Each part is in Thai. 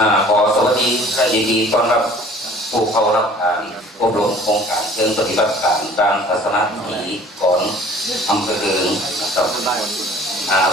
อขอสวัสดีและยินดีต้อนรับผู้เข้ารับการอบรมโครงการเชิงปฏิบัติการการศาสนาวิถีของอำเภอเดิงนะครับ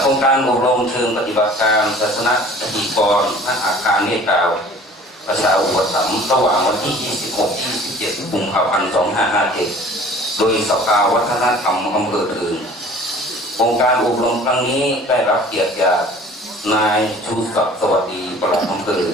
โครงการอบรมเชิงปฏิบัติการศาสนาวิถีกรณอาคารเนตรดาวประชาอุปถัมภ์ระหว่างวันที่ 26-27กุมภาพันธ์ 2557 โดยสภาวัฒนธรรมอำเภอเดิงโครงการอบรมครั้งนี้ได้รับเกียรติจาก นายชูศักดิ์สวัสดีปลัดอำเภอ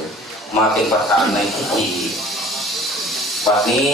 มาเป็นประธานในพิธีบัดนี้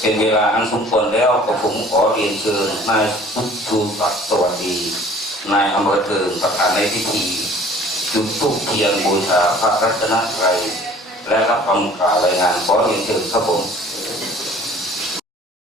เป็นเวลาอันสมควรแล้วก็ผมขอเรียนเชิญนายชูศักดิ์สวัสดี นายอำเภอเทิงประธานในพิธี จุดธูปเทียนบูชาพระรัตนตรัยและรับคำกล่าวรายงานขอเรียนเชิญครับผม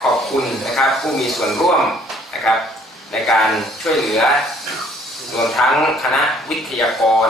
ขอบคุณนะครับผู้มีส่วนร่วมนะครับในการช่วยเหลือ รวมทั้งคณะวิทยากร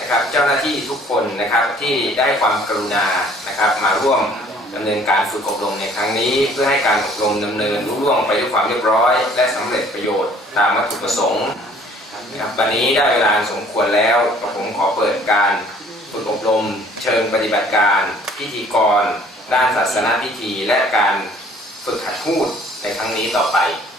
นะครับเจ้าหน้าที่ทุกคนนะครับที่ได้ความกรุณานะครับมาร่วมดำเนินการฝึกอบรมในครั้งนี้ เพื่อให้การอบรมดำเนินรุ่งร่วงไปด้วยความเรียบร้อย และสำเร็จประโยชน์ตามวัตถุประสงค์นะครับวันนี้ได้เวลาสมควรแล้วผมขอเปิดการฝึกอบรม เชิงปฏิบัติการ พิธีกร ด้านศาสนาพิธี และการฝึกหัดพูดในครั้งนี้ต่อไป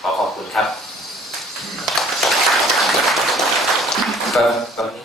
ขอขอบคุณครับ ครับตอนนี้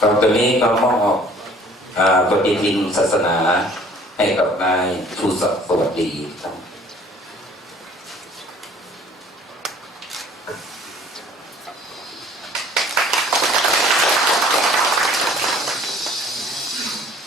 ครับตอนนี้ก็มอบอ่าปฏิทินศาสนาให้กับนายชูศักดิ์สวัสดีครับ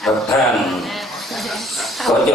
ครับท่านสจ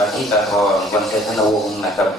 อาทิตาธรวันเชษฐนวงศ์นะครับ อ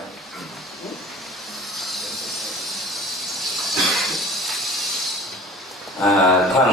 ่า ท่าน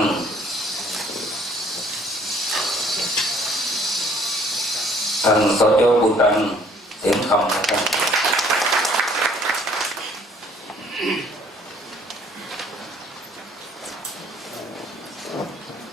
ท่านสจบุตรันเสียงคำนะครับ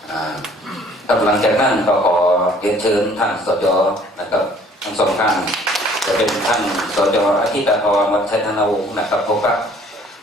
อ่าครับหลังจากนั้นก็ขอเรียนเชิญท่านสจนะครับทั้งสองท่านจะเป็นท่านสจอาทิตย์ตาธรวัชรธนวงศ์นะครับพบกับ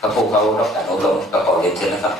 กับผู้เขารับการอบรมก็ขอเรียนเชิญนะครับ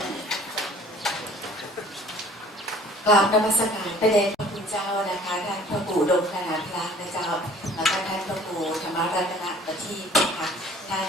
กราบนมัสการพระเดชพระคุณเจ้านะคะท่านพระปู่ดมขนาดพระนะเจ้าแล้วก็ท่านพระปู่ธรรมรัตนประทีปนะคะท่าน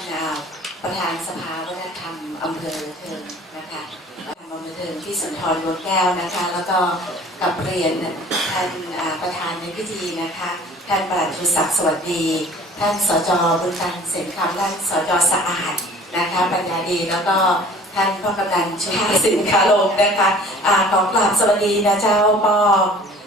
ประธานสภาวัฒนธรรมอำเภอเทิงนะคะประธานอำเภอเทิงที่สุนทรดวแก้วนะคะ แล้วก็กับเรียนท่านประธานในพิธีนะคะท่านปลัดชูศักดิ์สวัสดี ท่านสจบุญตันเสนคำท่านสจสะอาดนะคะปัญญาดีแล้วก็ ท่านพ่อกำนันชุมสินคาลงนะคะอาขอกราบสวัสดีนะเจ้าปอ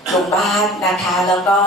หลวงบ้านนะคะ แล้วก็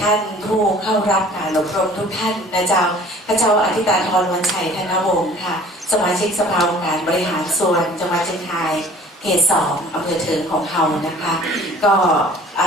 ท่านผู้เข้ารับการอบรมทุกท่านนะเจ้าพระเจ้าอธิตาธรวันชัยธนวงศ์ค่ะ สมาชิกสภาองค์การบริหารส่วนจังหวัดเชียงรายเขตสองอำเภอเถิงของเขานะคะ ก็อ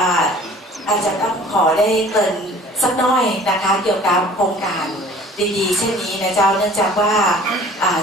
าจจะต้องขอได้เกินสักน้อยนะคะ เกี่ยวกับโครงการดีๆ เช่นนี้นะเจ้าเนื่องจากว่า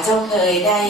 เจ้าเคยได้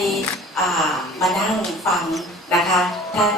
มานั่งฟังนะคะท่าน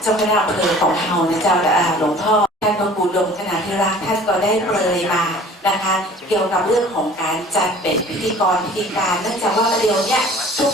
เจ้าคณะอำเภอของเฮานะเจ้าหลวงพ่อท่านพระครูดมขนาธิรักท่านก็ได้เปรยมานะคะ เกี่ยวกับเรื่องของการจัดเป็นพิธีกรพิธีการเนื่องจากว่าเดียวเนี่ย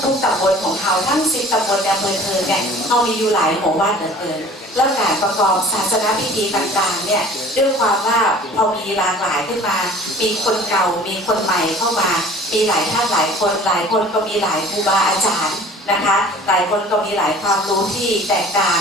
ทุกๆตำบลของเฮาทั้งสิบตำบลในอำเภอเทิงเนี่ยเฮามีอยู่หลายหมู่บ้านเหลือเกินแล้วการประกอบศาสนพิธีต่างๆเนี่ยด้วยความว่าพอมีหลากหลายขึ้นมา มีคนเก่ามีคนใหม่เข้ามา มีหลายท่านหลายคนหลายคนก็มีหลายครูบาอาจารย์นะคะ หลายคนก็มีหลายความรู้ที่แตกต่าง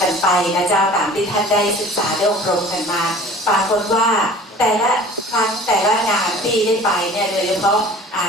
กันไปนะเจ้าตามที่ท่านได้ศึกษาได้อบรมกันมา ปรากฏว่าแต่ละครั้งแต่ละงานที่ได้ไปเนี่ยโดยเฉพาะ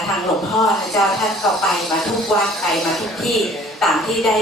ทางหลวงพ่อนะเจ้าท่านก็ไปมาทุกวัดไปมาทุกที่ตามที่ได้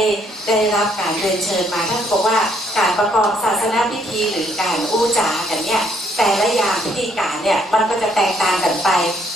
ได้รับการเรียนเชิญมาท่านบอกว่าการประกอบศาสนาพิธีหรือการอู้จากันเนี่ยแต่ละางเนี่ยมันก็จะแตกต่างกันไป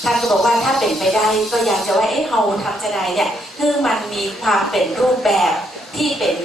ท่านก็บอกว่าถ้าเป็นไปได้ก็อยากจะว่าเอ้เฮาทำจะไดเนี่ยคือมันมีความเป็นรูปแบบที่เป็น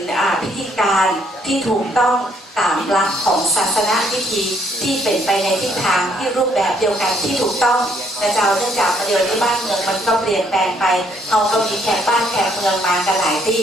พิธีการที่ถูกต้อง ตามหลักของศาสนาพิธีที่เป็นไปในทิศทางที่รูปแบบเดียวกันที่ถูกต้องนะเจ้าเนื่องจากประเดี๋ยวนี้บ้านเมืองมันก็เปลี่ยนแปลงไปเราก็มีแขกบ้านแขกเมืองมากันหลายที่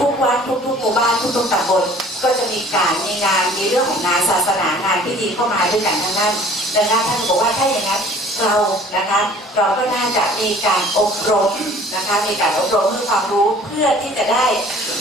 ทุกๆวัดทุกๆหมู่บ้านทุกๆตำบลก็จะมีการมีงานมีเรื่องของงานศาสนางานพิธีเข้ามาด้วยกันทั้งนั้นดังนั้นท่านบอกว่าถ้าอย่างนั้น เรานะคะเราก็น่าจะมีการอบรมนะคะมีการอบรมเพื่อความรู้เพื่อที่จะได้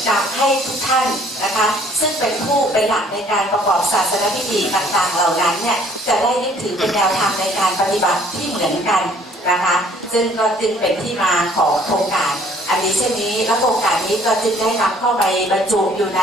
นำให้ทุกท่านนะคะซึ่งเป็นผู้เป็นหลักในการประกอบศาสนพิธีต่างๆ เหล่านั้นเนี่ยจะได้ยึดถือเป็นแนวทางในการปฏิบัติที่เหมือนกันนะคะซึ่งก็จึงเป็นที่มาของโครงการ อันนี้เช่นนี้และโครงการนี้ก็จึงได้นำเข้าไปบรรจุอยู่ใน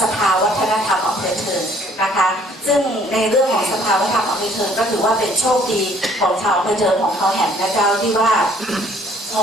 สภาวัฒนธรรมอำเภอเทิงนะคะ ซึ่งในเรื่องของสภาวัฒนธรรมอำเภอเทิงก็ถือว่าเป็นโชคดีของชาวอำเภอเทิงของเขาแห่งนะเจ้าที่ว่าโอ้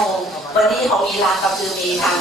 วันนี้ของมีรางกับคือมีทาง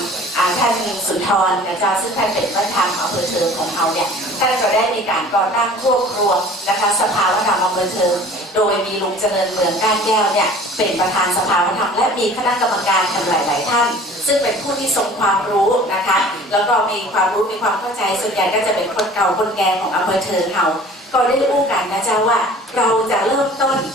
ท่านสุนทรนะจ๊ะซึ่งท่านเป็นประธานอำเภอเทิงของเขาเนี่ยท่านก็ได้มีการก่อตั้งควบรวมนะคะสภาวัฒนธรรมอำเภอเทิง โดยมีลุงเจริญเมืองก้านแก้วเนี่ยเป็นประธานสภาวัฒนธรรมและมีคณะกรรมการทำหลาย ๆ ท่าน ซึ่งเป็นผู้ที่ทรงความรู้นะคะ แล้วก็มีความรู้มีความเข้าใจส่วนใหญ่ก็จะเป็นคนเก่าคนแก่ของอำเภอเทิงเขาก็ได้อู้กันนะจ๊ะว่าเราจะเริ่มต้น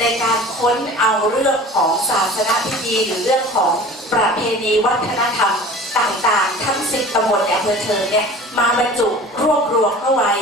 ในการค้นเอาเรื่องของศาสนพิธีหรือเรื่องของประเพณีวัฒนธรรม ต่างๆ ทั้งสิบตำบลในอำเภอเทิงเนี่ยมาบรรจุรวบรวมเข้าไว้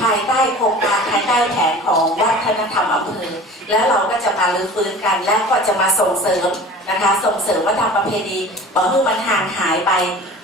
ภายใต้โครงการภายใต้แผนของวัฒนธรรมอำเภอแล้วเราก็จะมาลื้อฟื้นกัน และก็จะมาส่งเสริมนะคะ ส่งเสริมวัฒนธรรมประเพณีบอกให้มันห่างหายไป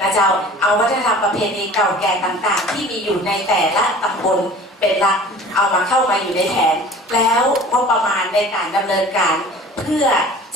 นะเจ้าเอาวัฒนธรรมประเพณีเก่าแก่ต่างๆ ที่มีอยู่ในแต่ละตำบลเป็นหลักเอามาเข้ามาอยู่ในแผน แล้วงบประมาณในการดำเนินการเพื่อ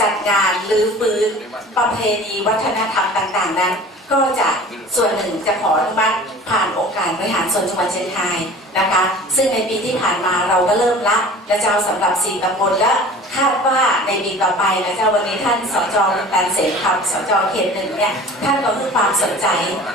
จัดงานหรือฟื้นประเพณีวัฒนธรรมต่างๆ นั้น ก็จะส่วนหนึ่งจะขออนุมัติผ่านองค์การบริหารส่วนจังหวัดเชียงรายนะคะ ซึ่งในปีที่ผ่านมาเราก็เริ่มละและเจ้าสำหรับสี่ตำบลและคาดว่าในปีต่อไปนะเจ้าวันนี้ท่านสจลการเสนคำสจเขตหนึ่งเนี่ยท่านก็ให้ความสนใจ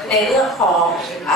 ในเรื่องของอ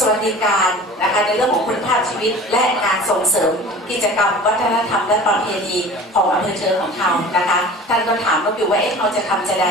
สวัสดิการนะคะในเรื่องของคุณภาพชีวิต และการส่งเสริมกิจกรรม วัฒนธรรมและประเพณีของอำเภอเชิงของเรานะคะท่านก็ถามว่าอยู่ว่าเอ๊ะเราจะทำจะใด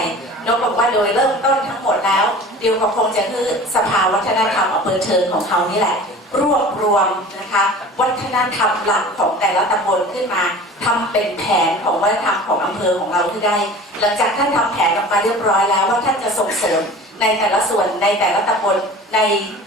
นกบอกว่าโดยเริ่มต้นทั้งหมดแล้วเดียวก็คงจะคือสภาวัฒนธรรมอำเภอเชิงของเขานี่แหละ รวบรวมนะคะวัฒนธรรมหลักของแต่ละตำบลขึ้นมาทำเป็นแผนของวัฒนธรรมของอำเภอของเราที่ได้ หลังจากท่านทำแผนออกมาเรียบร้อยแล้วว่าท่านจะส่งเสริมในแต่ละส่วนในแต่ละตำบล ใน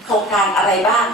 โครงการอะไรบ้าง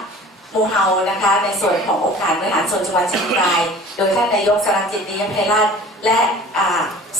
มูเฮานะคะ ในส่วนขององค์การบริหารส่วนจังหวัดเชียงราย โดยท่านนายกสรังจิตนิยมไพราชและ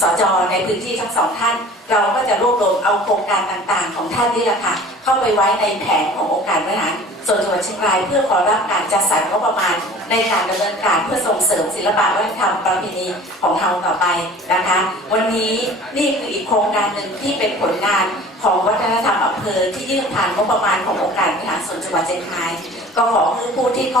สจในพื้นที่ทั้งสองท่าน เราก็จะรวบรวมเอาโครงการต่างๆ ของท่านนี่แหละค่ะเข้าไปไว้ในแผนขององค์การบริหาร ส่วนจังหวัดเชียงรายเพื่อขอรับการจัดสรรงบประมาณ ในการดำเนินการเพื่อส่งเสริมศิลปะวัฒนธรรมประเพณีของเราต่อไปนะคะ วันนี้นี่คืออีกโครงการหนึ่งที่เป็นผลงานของวัฒนธรรมอำเภอที่ยื่นผ่านงบประมาณขององค์การบริหารส่วนจังหวัดเชียงรายก็ขอให้ผู้ที่เข้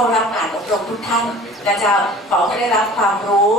ารับการอบรมทุกท่านนะจะขอให้ได้รับความรู้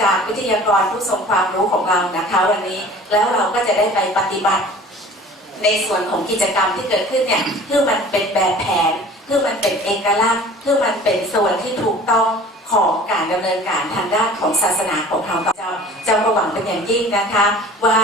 จากวิทยากรผู้ทรงความรู้ของเรานะคะ วันนี้แล้วเราก็จะได้ไปปฏิบัติ ในส่วนของกิจกรรมที่เกิดขึ้นเนี่ยเพื่อมันเป็นแบบแผน เพื่อมันเป็นเอกลักษณ์เพื่อมันเป็นส่วนที่ถูกต้องของการดำเนินการทางด้านของศาสนาของเราเจ้าเจ้าก็หวังเป็นอย่างยิ่งนะคะ ว่า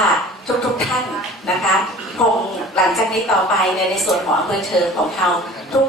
ทุกๆท่านนะคะคงหลังจากนี้ต่อไปในในส่วนของอำเภอเชิงของเรา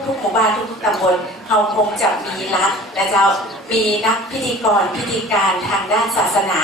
ทุกๆหมู่บ้านทุกๆตำบลเราคงจะมีรัฐและเจ้ามีนักพิธีกรพิธีการทางด้านศาสนา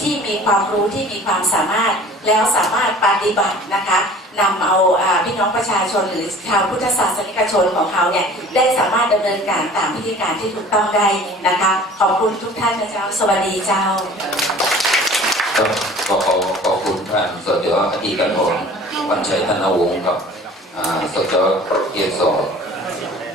ที่มีความรู้ที่มีความสามารถแล้วสามารถปฏิบัตินะคะ นำเอาพี่น้องประชาชนหรือชาวพุทธศาสนิกชนของเขาเนี่ยได้สามารถดำเนินการตามพิธีการที่ถูกต้องได้นะคะ ขอบคุณทุกท่านนะเจ้าสวัสดีเจ้าก็ขอขอขอบคุณท่านสจอดีกันของวันชัยธนวงศ์กับอ่าสจเกียรติสอน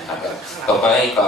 นะครับต่อไปก็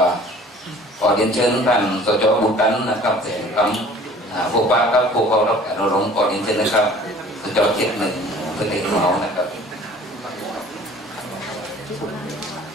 ขอเรียนเชิญท่านสจบุญกันนะครับเสียงคำอาผู้ป้าครับผู้เขารับการอบรมขอเรียนเชิญนะครับสจเกียรติหนึ่งเพื่อนเอกของเรานะครับ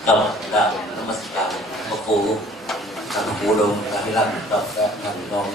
กับกราบนมัสการพระครูท่านครูดงพระพิรัตน์กับท่านรอง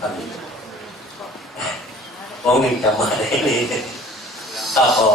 ท่านรองหนึ่งจำมาได้เลยก็พอ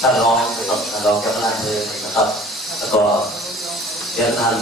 ท่านรองท่านรองเจ้าคณะเภอนะครับ แล้วก็เรียนท่าน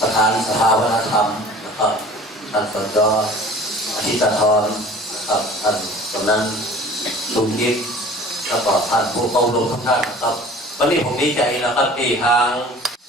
ประธานสภาวัฒนธรรมนะครับท่านสจอาทิตย์ธรนะครับท่านกำนันลุงยิป แล้วก็ท่านผู้เข้าร่วมทุกท่านนะครับ วันนี้ผมดีใจนะครับที่ทาง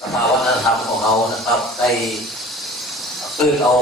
สภาวัฒนธรรมของเรานะครับได้ซื้อเอา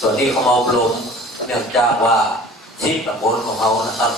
ส่วนนี้เขามาอบรมเนื่องจากว่าชีพตำบลของเรานะครับ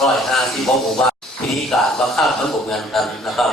ร้อยห้าสิบหมู่บ้านพิธีการบางข้ามมันบกงานกันนะครับ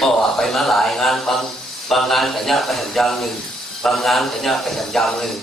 ก็ว่าไปมาหลายงานบางบางงานกันยากไปแห่งอย่างหนึ่งบางงานกันยากไปแห่งอย่างหนึ่ง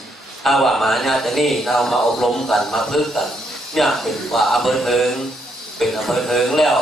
ถ้าว่ามาเนี่ยจะนี่เรามาอบรมกันมาพึ่งกันเนี่ยเป็นว่าอำเภอเทิง เป็นอำเภอเทิงแล้ว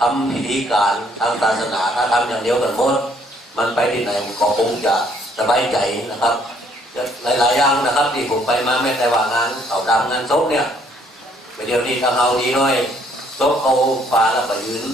ทำพิธีการทางศาสนาถ้าทำอย่างเดียวกันหมดมันไปที่ไหนก็คงจะสบายใจนะครับ หลายๆอย่างนะครับ ที่ผมไปมาไม่แต่ว่างานเขาดำงานศพเนี่ยไปเดี๋ยวนี้ทำเอาดีหน่อยศพเอาฟ้าแล้วก็ยืน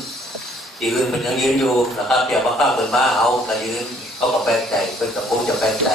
ยืนเป็นยังยืนอยู่นะครับเดี๋ยวบางครั้งเป็นมาเอาแต่ยืนเขาก็แปลกใจเป็นกับผมจะแปลกใจ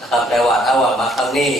นะครับแต่ว่าถ้าว่ามาครั้งนี้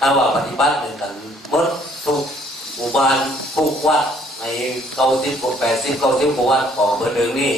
ถ้าว่าปฏิบัติเหมือนกันมดทุกหมู่บ้านทุกวัด ในเก้าสิบกว่าแปดสิบเก้าสิบกว่าของอำเภอเดิงนี่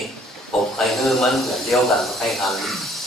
ผมใครคือมันเหมือนเดียวกันให้หัน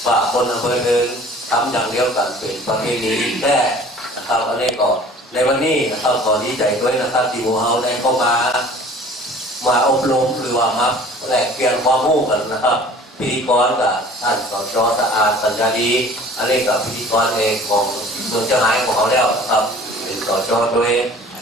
ว่าคนอำเภอเดิงทำอย่างเดียวกันเป็นประเพณีแท้นะครับอันนี้ก็ในวันนี้นะครับขอดีใจด้วยนะครับที่หมูเฮาได้เข้ามามาอบรมหรือว่ามาแลกเปลี่ยนความรู้กันนะครับ พิธีกรกับท่านสจสะอาดสัญญาดีอันนี้กับพิธีกรเองของเมืองเชียงรายของเขาแล้วนะครับเป็นสจโดย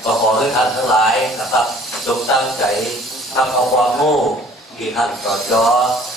ก็ขอให้ท่านทั้งหลายนะครับ จงตั้งใจทำเอาความรู้ที่ท่านสจ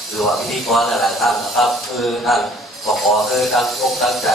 หรือว่าพิธีกรหลายท่านนะครับ คือท่านก็ขอคือตั้งอกตั้งใจ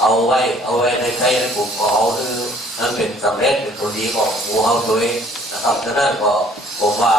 เอาไว้เอาไว้ในใช้ในกลุ่มของเขาคือนั้นเป็นสำเร็จเป็นตัวดีของหมู่เขาโดยนะครับฉะนั้นก็ผมว่า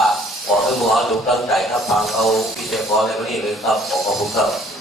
ขอให้หมู่เขาจงตั้งใจครับฟังเอาพิธีกรในวันนี้เลยครับขอขอบคุณครับ